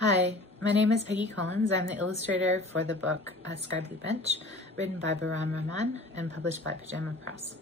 Hi, my name is Peggy Collins. I'm the illustrator for the book Sky Blue Bench, written by Bahram Rahman and published by Pajama Press.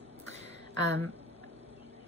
Um,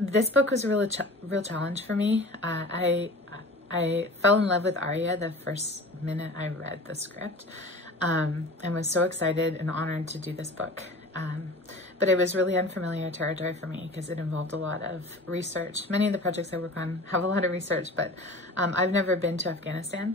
this book was a real, ch real challenge for me. Uh, I, I fell in love with Aria the first minute I read the script um, and was so excited and honored to do this book. Um, but it was really unfamiliar territory for me because it involved a lot of research. Many of the projects I work on have a lot of research, but um, I've never been to Afghanistan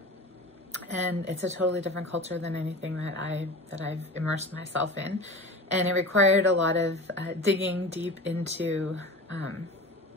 and it's a totally different culture than anything that I that I've immersed myself in. And it required a lot of uh, digging deep into um,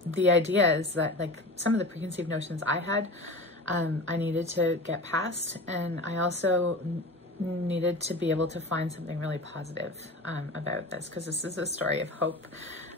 the ideas that like some of the preconceived notions I had, um, I needed to get past. And I also needed to be able to find something really positive um, about this because this is a story of hope.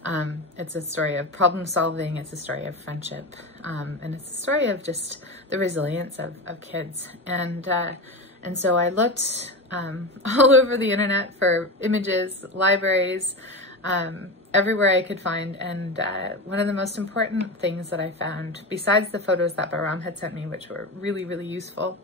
Um, it's a story of problem solving, it's a story of friendship, um, and it's a story of just the resilience of, of kids. And, uh, and so I looked um, all over the internet for images, libraries, um, everywhere I could find. And uh, one of the most important things that I found, besides the photos that Bahram had sent me, which were really, really useful,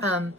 um,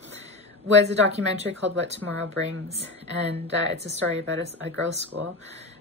was a documentary called What Tomorrow Brings. And uh, it's a story about a, a girls' school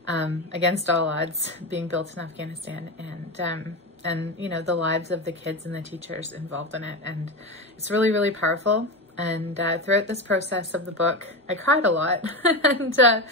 um, against all odds being built in Afghanistan and, um, and, you know, the lives of the kids and the teachers involved in it. And it's really, really powerful. And uh, throughout this process of the book, I cried a lot and uh,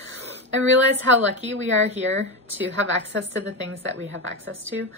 I realized how lucky we are here to have access to the things that we have access to.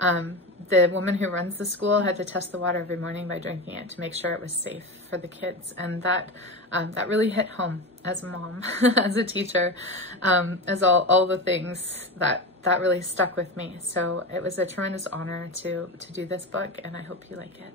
Um, the woman who runs the school had to test the water every morning by drinking it to make sure it was safe for the kids. And that um, that really hit home as a mom, as a teacher, um, as all, all the things that that really stuck with me. So it was a tremendous honor to, to do this book and I hope you like it.